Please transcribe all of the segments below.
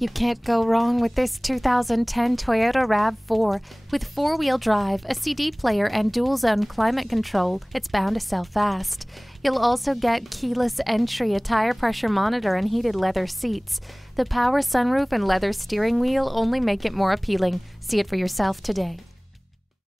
You can't go wrong with this 2010 Toyota RAV4. With four wheel drive, a CD player, and dual zone climate control, it's bound to sell fast. You'll also get keyless entry, a tire pressure monitor, and heated leather seats. The power sunroof and leather steering wheel only make it more appealing. See it for yourself today.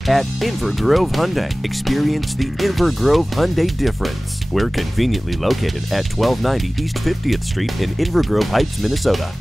At Inver Grove Hyundai, experience the Inver Grove Hyundai difference. We're conveniently located at 1290 East 50th Street in Inver Grove Heights, Minnesota.